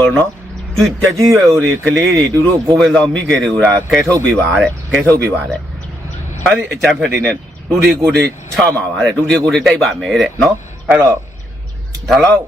ဘောနော်သူတက်ကြီးရွယ်တွေကလေးတွေသူတို့ကိုဝင်ဆောင်မိခဲ့တွေကကဲထုတ်ပေးပါတဲ့ကဲထုတ်ပေးပါတဲ့အဲ့ဒီအကြမ်းဖက်တွေနဲ့တူဒီကိုတွေချမှာပါတဲ့တူဒီကိုတွေတိုက်ပါမယ်တဲ့နော်အဲ့တော့ဒါတော့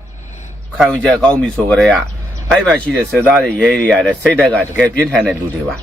ခံယူချက်ကောင်းပြီဆိုကြတဲ့ကအဲ့မှာရှိတဲ့စစ်သားတွေရဲတွေရတဲ့စိတ်ဓာတ်ကတကယ်ပြင်းထန်တဲ့လူတွေပါ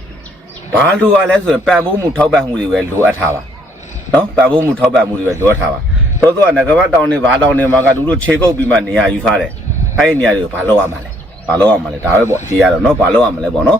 ဘာလိုရလဲဆိုရင်ပံ့ပိုးမှုထောက်ပံ့မှုတွေပဲလိုအပ်ထားပါနော်ပံ့ပိုးမှုထောက်ပံ့မှုတွေပဲလိုအပ်ထားပါသောသောကငကဘတ်တောင်းနေဘာတောင်းနေမှာကသူတို့ခြေကုပ်ပြီးမှနေရာယူထားတယ်အဲ့ဒီနေရာတွေကိုဘာလုပ်ရမှာလဲ ဘာလုပ်ရမှာလဲဒါပဲပေါ့အကြည့်ရတော့နော်ဘာလုပ်ရမှာလဲပေါ့နော်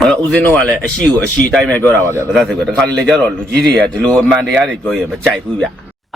အဲ့တော့ဦးစင်းတို့ကလည်းအရှိကိုအရှိအတိုင်းပဲပြောတာပါဗျာဗသက်စိတ်ပဲတခါလေကြတော့လူကြီးတွေကဒီလိုအမှန်တရားတွေပြောရင်မကြိုက်ဘူးဗျ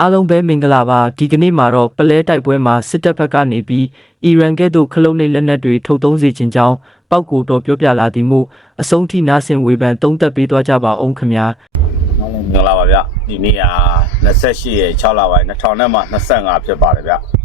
အားလုံးပဲမင်္ဂလာပါဒီကနေ့မှာတော့ပလဲတိုက်ပွဲမှာစစ်တပ်ဘက်ကနေပြီးအီရန်ကဲ့သို့ခလုတ်လေးလက်နက်တွေထုတ်သုံးစေခြင်းကြောင့်ပောက်ကိုတော့ပြောပြလာသည်မို့အဆုံးထိနာဆင်ဝေဖန်သုံးသက်ပေးသွားကြပါအောင်ခင်ဗျာမင်္ဂလာပါဗျဒီနေ့က28ရက်6လပိုင်း2000နဲ့မှ25ဖြစ်ပါတယ်ဗျ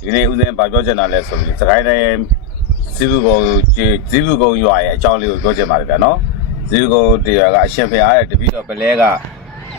ဒီနေ့ဦးစင်းဗာပြောချင်တာလဲဆိုပြီးစကိုင်းတိုင်းဇီဘူးကုန်းဇီဘူးကုန်းရွာရဲ့အကြောင်းလေးကိုပြောချင်ပါတယ်ဗျနော်ဇီဘူးကုန်းတရားကအရှင်ဖရာရဲ့တပည့်တော်ပလဲက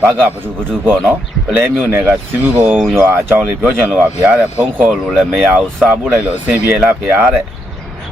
ဘာကဘဒုဘဒုပေါ့နော်ပလဲမြို့နယ်ကဇီဘူးကုန်းရွာအကြောင်းလေးပြောချင်လို့ပါဗျာတဲ့ဖုန်းခေါ်လို့လည်းမရဘူးစာပို့လိုက်လို့အဆင်ပြေလားဗျာတဲ့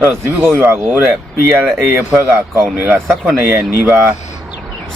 အဲ့တော့ဇီဘူးကုန်းရွာကိုတဲ့ PLA အဖွဲ့ကကောင်တွေက18ရက်နီးပါး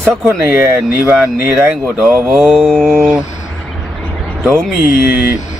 18ရက်နေပါနေတိုင်းကိုတော့ဘုံဒုံးမီဘုံ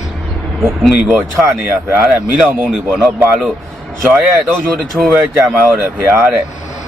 မီပေါ့ချနေရဗျာတဲ့မီးလောင်ဘုံတွေပေါ့နော်ပါလို့ရွာရဲ့တုံးချိုးတချိုးပဲကြာမှာဟုတ်တယ်ဗျာတဲ့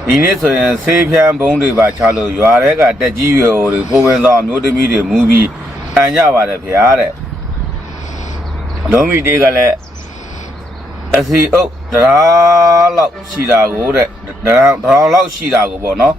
ဒီနေ့ဆိုရင်ဆေးဖြန်းဘုံတွေပါချလို့ရွာတွေကတက်ကြီးရွယ်တွေကိုဝင်ဆောင်မျိုးသမီးတွေမူပြီးအန်ကြပါတယ်ဗျာတဲ့ဒုံးမီတေးကလည်းအစီအုပ်တရားလောက်ရှိတာကိုတဲ့တရားတရားလောက်ရှိတာကိုပေါ့နော်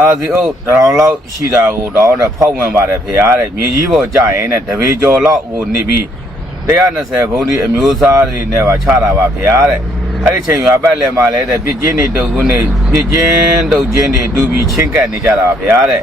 အာစီအုပ်တရောင်လောက်ရှိတာကိုတော့နဲ့ဖောက်ဝင်ပါတယ်ဖေရတဲ့မြေကြီးပေါ်ကြရင်နဲ့တပေကျော်လောက်ကိုနေပြီး120ဘုံဒီအမျိုးအစားတွေနဲ့ပါချတာပါဖေရတဲ့အဲ့ဒီချိန်ရွာပတ်လည်မှာလဲတဲ့ပြစ်ချင်းတွေတုပ်ကုန်းတွေပြစ်ချင်းတုပ်ချင်းတွေတူပြီးချင်းကပ်နေကြတာပါဖေရတဲ့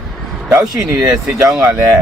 ရောက်ရှိနေတဲ့စစ်ကြောင်းကလည်း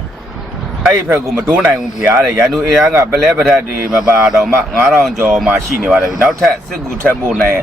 အဲ့ဒီဘက်ကိုမတိုးနိုင်ဘူးဖေရတဲ့ရန်သူအင်အားကပလဲပဒတ်တွေမပါတော့မှ9000ကျော်မှရှိနေပါတယ်နောက်ထပ်စစ်ကူထပ်ဖို့နိုင်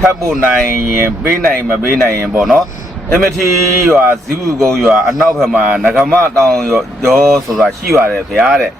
ထပ်ဖို့နိုင်ရင်ပေးနိုင်မပေးနိုင်ရင်ပေါ့နော် အမတီရွာဇီဘူးကုန်းရွာအနောက်ဘက်မှာနဂမတောင်ရောဆိုတာရှိပါတယ်ဗျာတဲ့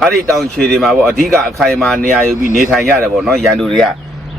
အဲ့ဒီတောင်ခြေတွေမှာပေါ့အဓိကအခိုင်အမာနေရာယူပြီးနေထိုင်ရတယ်ပေါ့နော်ရန်သူတွေက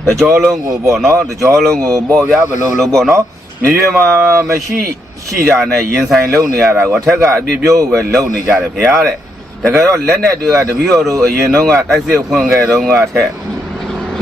တကြောလုံးကိုပေါ့နော်တကြောလုံးကိုပေါ့ဗျာဘယ်လိုဘယ်လိုပေါ့နော်မြေပြင်မှာမရှိရှိတာနဲ့ရင်ဆိုင်လုံနေရတာကိုအထက်ကအပြစ်ပြောပဲလုံနေကြတယ်ဗျာတဲ့တကယ်တော့လက်နဲ့တွေကတပည့်တော်တို့အရင်တုန်းကတိုက်စစ်ဖွင့်ခဲ့တုန်းကထက်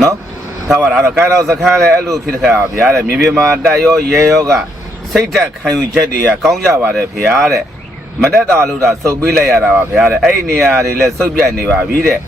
နော်ထားပါလားအဲ့တော့ကိုင်းတော်စခန်းလည်းအဲ့လိုဖြစ်ခဲ့တာဗျာတဲ့မြေပြင်မှာတက်ရောရဲရောက စိတ်သက်ခံယူချက်တွေကကောင်းကြပါတယ်ဖေရားတဲ့မတက်တာလို့ဒါစုပ်ပေးလိုက်ရတာပါဖေရားတဲ့အဲ့ဒီနေရာတွေလည်းစုပ်ပြတ်နေပါပြီတဲ့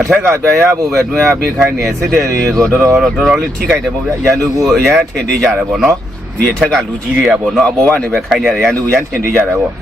အထက်ကပြန်ရဖို့ပဲတွင်အားပေးခိုင်းနေစစ်တဲ့တွေကိုတော်တော်တော်တော်လေးထိခိုက်တယ်ပေါ့ဗျာရန်သူကိုအရန်ထင်သေးကြတယ်ပေါ့နော်ဒီအထက်ကလူကြီးတွေကပေါ့နော်အပေါ်ကနေပဲခိုင်းကြတယ်ရန်သူကိုရန်ထင်သေးကြတယ်ပေါ့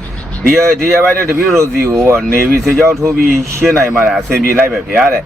ဒီဒီရပိုင်းနဲ့တပည့်တော်စီကိုပေါ့နေပြီးစေကြောင်းထိုးပြီးရှင်းနိုင်မှလည်းအဆင်ပြေလိုက်ပဲဖေရားတဲ့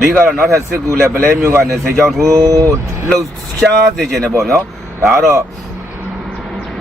ဒီကတော့နောက်ထပ်စစ်ကူလည်းပလဲမျိုးကနေစေကြောင်းထိုးလှုပ်ရှားစေခြင်းနဲ့ပေါ့နော်ဒါကတော့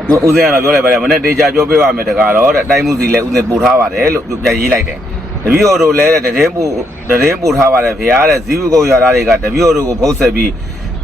ဦးစင်းကတော့ပြောလိုက်ပါတယ်မနေ့တေချာပြောပေးပါမယ်တကားတော့တဲ့တိုင်းမှုစီလည်းဦးစင်းပို့ထားပါတယ်လို့ပြန်ရေးလိုက်တယ်တပည့်တော်တို့လည်းတဲ့တရင်ပို့တရင်ပို့ထားပါတယ်ဗျာတဲ့ဇီဝကုန်းရွာသားတွေကတပည့်တော်တို့ကိုဖုတ်ဆက်ပြီး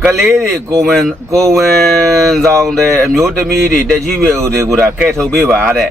ကလေးတွေကိုဝင်ကိုဝင်ဆောင်တဲ့အမျိုးသမီးတွေတက်ကြီးရွယ်ဦးတွေကိုဒါကဲထုတ်ပေးပါတဲ့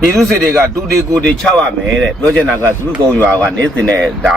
ပြည်သူစစ်တွေကတူတီကိုတီချပါမယ်တဲ့ပြောချင်တာကဇီဝကုန်းရွာကနေစင်တဲ့ဒါ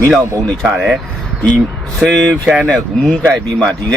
မီလောင်ဘုံတွေချတယ်ဒီဆေးဖြန်းတဲ့မူးကြိုက်ပြီးမှဒီက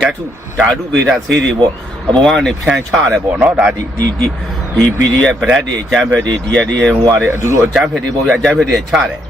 ဓာတုဓာတုဗေဒဆေးတွေပေါ့အပေါ်ကနေဖြန်းချတယ်ပေါ့နော်ဒါဒီဒီဒီဒီ PDF ဗရက်တွေအကျန်းဖက်တွေဒီရဒီဟိုဟာတွေအတူတူအကျန်းဖက်တွေပေါ့ဗျအကျန်းဖက်တွေချတယ်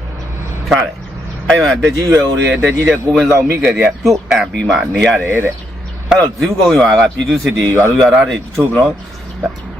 ချတယ်အဲ့မှာတက်ကြီးရွယ်ဦးတွေတက်ကြီးတဲ့ကိုဝင်ဆောင်မိကြတွေကပြုတ်အံပြီးမှနေရတယ်တဲ့အဲ့တော့ဇီဝကုန်းရွာကပြည်သူစစ်တွေရွာလူရွာသားတွေတချို့နော်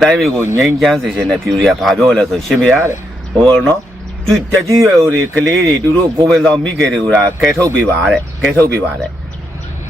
တိုင်းမျိုးကိုငြိမ်းချမ်းစေခြင်းနဲ့ပြည်သူတွေကဘာပြောလဲဆိုရှင်ပြရတယ်ဟိုနော်သူတက်ကြီးရွယ်ဦးတွေကလေးတွေသူတို့ကိုဝင်ဆောင်မိကြတွေကကဲထုတ်ပေးပါတဲ့ကဲထုတ်ပေးပါတဲ့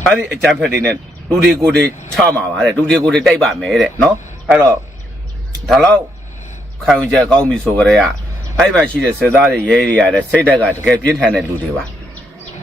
အဲ့ဒီအကြမ်းဖက်တွေနဲ့တူဒီကိုတွေချမှာပါတဲ့တူဒီကိုတွေတိုက်ပါမယ်တဲ့နော်အဲ့တော့ဒါတော့ခံယူချက်ကောင်းပြီဆိုကြတဲ့ကအဲ့မှာရှိတဲ့စစ်သားတွေရဲတွေရတဲ့စိတ်ဓာတ်ကတကယ်ပြင်းထန်တဲ့လူတွေပါ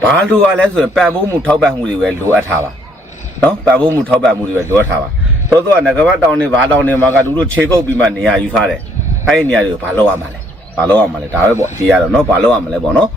ဘာလိုရလဲဆိုရင်ပံ့ပိုးမှုထောက်ပံ့မှုတွေပဲလိုအပ်ထားပါနော်ပံ့ပိုးမှုထောက်ပံ့မှုတွေပဲလိုအပ်ထားပါသောသောကငကဘတ်တောင်းနေဘာတောင်းနေမှာကသူတို့ခြေကုပ်ပြီးမှနေရာယူထားတယ်အဲ့ဒီနေရာတွေကိုဘာလုပ်ရမှာလဲဘာလုပ်ရမှာလဲဒါပဲပေါ့အကြည့်ရတော့နော်ဘာလုပ်ရမှာလဲပေါ့နော်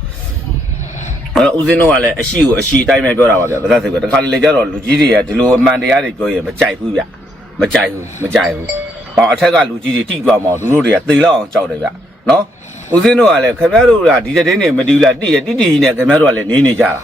အဲ့တော့ဦးစင်းတို့ကလည်းအရှိကိုအရှိအတိုင်းပဲပြောတာပါဗျာဗသက်စိတ်ပဲတခါလေကြတော့လူကြီးတွေကဒီလိုအမှန်တရားတွေပြောရင်မကြိုက်ဘူးဗျမကြိုက်ဘူးမကြိုက်ဘူး။ဟောအထက်ကလူကြီးတွေတိသွားမှာသူတို့တွေကသေလောက်အောင်ကြောက်တယ်ဗျနော်ဦးစင်းတို့ကလည်းခင်ဗျားတို့ကဒီတဲ့တင်းတွေမတီးဘူးလားတိရတိတိကြီးနဲ့ခင်ဗျားတို့ကလည်းနေနေကြတာ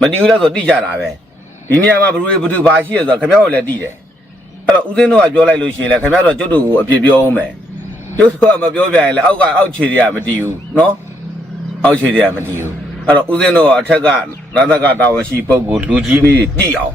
မတည်ဘူးလားဆိုတော့တိကြတာပဲဒီနေရာမှာဘယ်သူတွေဘယ်သူဘာရှိရဆိုတော့ခင်ဗျားတို့လည်းတိတယ်အဲ့တော့ဦးစင်းတို့ကပြောလိုက်လို့ရှိရင်လည်းခင်ဗျားတို့ကကျွတ်တို့ကိုအပြစ်ပြောအောင်မယ်ကျွတ်တို့ကမပြောပြရင်လည်းအောက်ကအောက်ခြေတွေကမတည်ဘူးနော်အောက်ခြေတွေကမတည်ဘူး အဲ့တော့ဦးစင်းတို့ကအထက်ကရသကတာဝန်ရှိပုဂ္ဂိုလ်လူကြီးလေးတိအောင်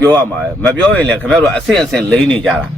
ပြောရမှာပဲမပြောရင်လည်းခင်ဗျားတို့ကအဆင့်အဆင့်လိမ့်နေကြတာ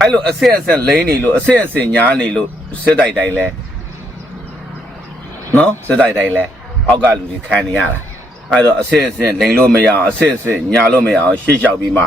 အဲ့လိုအဆင့်အဆင့်လိမ့်နေလို့အဆင့်အဆင့်ညားနေလို့စစ်တိုက်တိုင်းလဲနော်စစ်တိုက်တိုင်းလဲအောက်ကလူတွေခံနေရတာအဲ့တော့အစစ်အစစ်လိန်လို့မရအောင်အစစ်အစစ်ညာလို့မရအောင်ရှေ့လျှောက်ပြီးမှ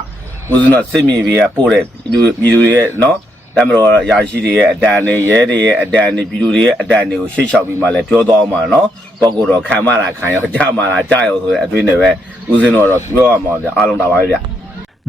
ဦးဇင်းတို့စစ်မြေတွေကပို့တဲ့ပြည်သူပြည်သူတွေရဲ့နော် တမတော်ရာရှိတွေရဲ့အတန်တွေရဲတွေရဲ့အတန်တွေပြည်သူတွေရဲ့အတန်တွေကိုရှေ့လျှောက်ပြီးမှလည်းပြောသွားမှာနော်ပုဂ္ဂိုလ်တော်ခံမတာခံရောကြမှာလားကြရောဆိုတဲ့အတွေ့နဲ့ပဲဦးဇင်းတို့ကတော့ပြောရမှာဗျအားလုံးတာပါပဲဗျ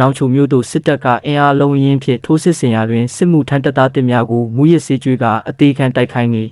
နောင်ချုံမြို့သို့စစ်တပ်ကအင်အားလုံးရင်းဖြင့်ထိုးစစ်ဆင်ရာတွင်စစ်မှုထမ်းတပ်သားတင်များကိုမူရစ်စေးကျွေးကအသေးခံတိုက်ခိုင်းနေ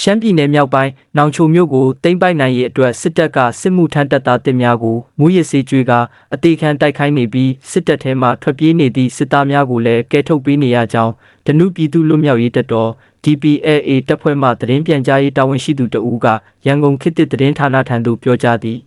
ရှမ်းပြည်နယ်မြောက်ပိုင်းနောင်ချုံမြို့ကိုတိမ့်ပိုက်နိုင်ရေးအတွက်စစ်တပ်ကစစ်မှုထမ်းတပ်သားတင်များကိုမူရစ်စေးကျွေးကအသေးခံတိုက်ခိုင်းနေပြီးစစ်တပ်ထဲမှထွက်ပြေးနေသည့်စစ်သားများကိုလည်းကဲထုတ်ပေးနေရကြောင်းဒနုပြည်သူလွတ်မြောက်ရေးတပ်တော် DPLA တပ်ဖွဲ့မှသတင်းပြန်ကြားရေးတာဝန်ရှိသူတဦးကရန်ကုန်ခေတ်သစ်သတင်းဌာနထံသို့ပြောကြားသည်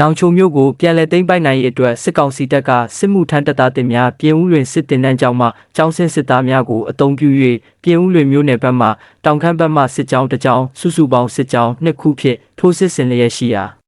နောင်ချုံမြို့ကိုပြန်လည်သိမ်းပိုက်နိုင်ရေးအတွက်စစ်ကောင်စီတပ်ကစစ်မှုထမ်းတပ်သားတင်များပြင်ဦးလွင်စစ်တင်တန်းကျောင်းမှကျောင်းဆင်းစစ်သားများကိုအုံပြု၍ပြင်ဦးလွင်မြို့နယ်ဘက်မှတောင်ခမ်းဘက်မှစစ်ကြောင်းတစ်ကြောင်းစုစုပေါင်းစစ်ကြောင်းနှစ်ခုဖြင့်ထိုးစစ်ဆင်လျက်ရှိရာ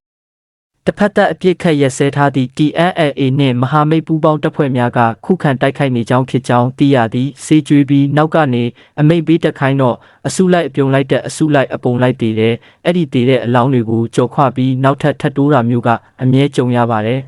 တစ်ဖက်သက်အပြစ်ခတ်ရက်စဲထားသည့် TNLA နှင့်မဟာမိတ်ပူးပေါင်းတပ်ဖွဲ့များကခုခံတိုက်ခိုက်နေကြောင်းဖြစ်ကြောင်းသိရသည်စေကျွေးပြီးနောက်ကနေအမိတ်ပေးတက်ခိုင်းတော့အစုလိုက်အပြုံလိုက်တဲ့အစုလိုက်အပုံလိုက်တည်တဲ့အဲ့ဒီတည်တဲ့အလောင်းတွေကိုကြော်ခွပြီးနောက်ထပ်ထပ်တိုးတာမျိုးကအမြဲကြုံရပါတယ်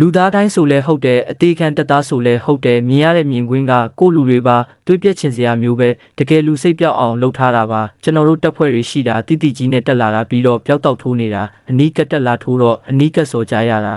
လူသားတိုင်းဆိုလဲဟုတ်တယ်အသေးခံတက်သားဆိုလဲဟုတ်တယ်မြင်ရတဲ့မြင်ကွင်းကကိုယ့်လူတွေပါတွေးပြက်ချင်စရာမျိုးပဲတကယ်လူစိတ်ပြောက်အောင်လှုပ်ထားတာပါကျွန်တော်တို့တက်ဖွဲ့တွေရှိတာတိတိကြီးနဲ့တက်လာတာပြီးတော့ပျောက်တော့ထိုးနေတာအနီးကပ်တက်လာထိုးတော့အနီးကပ်စော်ကြရတာ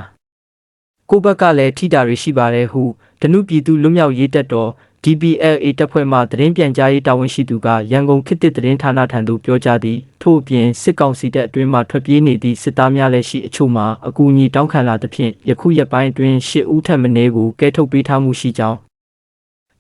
ကိုယ့်ဘက်ကလည်းထိတာတွေရှိပါတယ်ဟုဒနုပြည်သူလွတ်မြောက်ရေးတပ်တော် DPLA တပ်ဖွဲ့မှသတင်းပြန်ကြားရေးတာဝန်ရှိသူကရန်ကုန်ခေတ်သစ်သတင်းဌာနထံသို့ပြောကြားသည်ထို့အပြင်စစ်ကောင်စီတပ်အတွင်းမှထွက်ပြေးနေသည့်စစ်သားများလည်းရှိအချို့မှာအကူအညီတောင်းခံလာသဖြင့်ယခုရက်ပိုင်းအတွင်းရှစ်ဦးထပ်မင်းကိုကဲထုတ်ပေးထားမှုရှိကြောင်း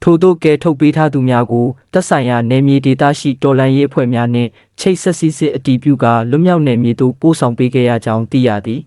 ထို့သောကဲထုတ်ပေးထားသူများကိုတပ်ဆိုင်ရာနယ်မြေဒေသရှိတော်လှန်ရေးအဖွဲ့များနှင့်ချိတ်ဆက်စည်းစစ်အတည်ပြုကာလွတ်မြောက်နယ်မြေသို့ပို့ဆောင်ပေးခဲ့ရကြောင်းသိရသည်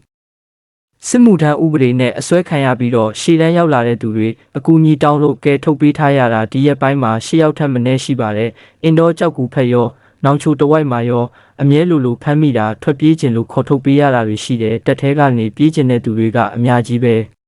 စစ်မှုထမ်းဥပဒေနဲ့အစွဲခံရပြီးတော့ရှေ့တန်းရောက်လာတဲ့သူတွေအကူအညီတောင်းလို့ကဲထုတ်ပေးထားရတာဒီရက်ပိုင်းမှာရှေ့ရောက်ထက်မနည်းရှိပါတယ်။အင်ဒိုကြောက်ကူဖက်ရောနောင်ချိုတဝိုက်မှာရောအမြဲလိုလိုဖမ်းမိတာထွက်ပြေးခြင်းလို့ခေါ်ထုတ်ပေးရတာတွေရှိတယ်။တက်သေးကနေပြေးခြင်းတဲ့သူတွေကအများကြီးပဲ။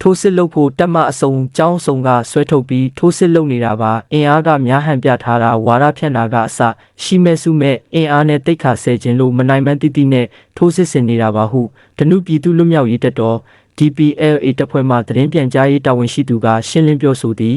ထိုးစစ်လုပ်ဖို့တက်မအစုံကြောင်းစုံကဆွဲထုတ်ပြီးထိုးစစ်လုပ်နေတာပါအင်အားကများဟန်ပြထားတာဝါရဖြန့်တာကအစရှိမဲ့စုမဲ့အင်အားနဲ့တိတ်ခါဆဲခြင်းလို့မနိုင်မတိတိနဲ့ထိုးစစ်ဆင်နေတာပါဟုဒနုပြည်သူလွတ်မြောက်ရေးတပ်တော် DPLA တပ်ဖွဲ့မှသတင်းပြန်ကြားရေးတာဝန်ရှိသူကရှင်းလင်းပြောဆိုသည်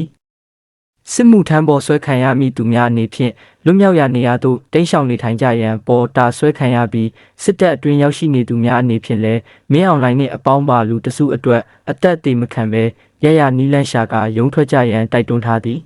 စစ်မှုထမ်းပေါ်ဆွဲခံရမိသူများအနေဖြင့်လွတ်မြောက်ရာနေရာသို့တိမ်းရှောင်နေထိုင်ကြရန်ပေါ်တာဆွဲခံရပြီးစစ်တပ်အတွင်းရောက်ရှိနေသူများအနေဖြင့်လည်းမင်းအောင်လှိုင်နှင့်အပေါင်းပါလူတစုအတွက်အသက်အသေးမခံဘဲရရနီးလန့်ရှာကရုံထွက်ကြရန်တိုက်တွန်းထားသည်